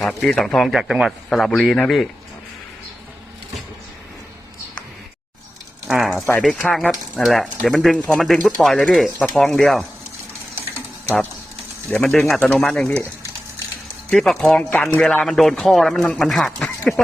ครับพี่สังทองจากจังหวัดสระบุรีนะพี่ อ่า ใส่ไปข้างครับนั่นแหละเดี๋ยวมันดึงพอมันดึงปุ๊บปล่อยเลยพี่ประคองเดียว ครับ เดี๋ยวมันดึงอัตโนมัติเองพี่ที่ประคองกันเวลามันโดนข้อแล้วมันมันหัก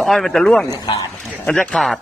อ้อยมันจะร่วงขาดมันจะขาด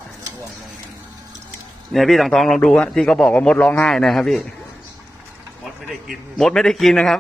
เนี่ยพี่สังทองลองดูฮะที่เขาบอกว่ามดร้องไห้นะครับพี่มดไม่ได้กินมดไม่ได้กินนะครับ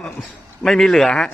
ไม่มีเหลือฮะ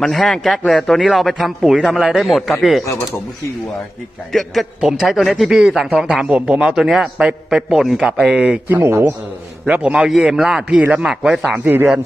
มันแห้งแก๊กเลย ตัวนี้เราเอาไปทำปุ๋ยทำอะไรได้หมดครับพี่ เออผสมขี้วัวขี้ไก่ก็ก็ผมใช้ตัวเนี้ยที่พี่สั่งทองถามผม ผมเอาตัวเนี้ยไปไปป่นกับไอ้ขี้หมู เออแล้วผมเอาเยมราดพี่แล้วหมักไว้สามสี่เดือน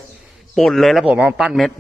ป่นเลยแล้วผมเอามาปั้นเม็ด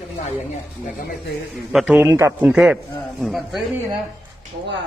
จำหน่ายอย่างเงี้ยแต่ก็ไม่ซื้อปทุมกับกรุงเทพเออมันซื้อนี่นะ เพราะว่า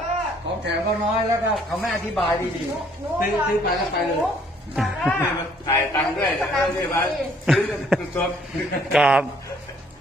ของแถมเขาน้อยแล้วก็เขาไม่อธิบายดีๆซื้อซื้อไปแล้วไปเลยถ่ายตังค์ด้วยนะไม่ได้มาซื้อสดครับ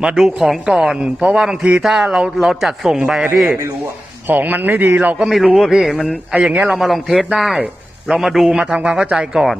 มาดูของก่อน เพราะว่าบางทีถ้าเราเราจัดส่งไปอะพี่ ไม่รู้อะของมันไม่ดีเราก็ไม่รู้อะพี่ มันไออย่างเงี้ยเรามาลองเทสได้ เรามาดูมาทำความเข้าใจก่อน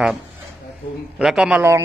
ครับ แล้วก็มาลอง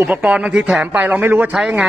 อุปกรณ์บางทีแถมไป เราไม่รู้ว่าใช้ยังไง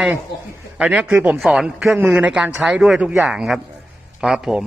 อันเนี้ยคือผมสอนเครื่องมือในการใช้ด้วยทุกอย่างครับ ครับผม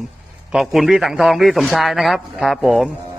ขอบคุณพี่สังทองพี่สมชายนะครับ ครับผม อ่า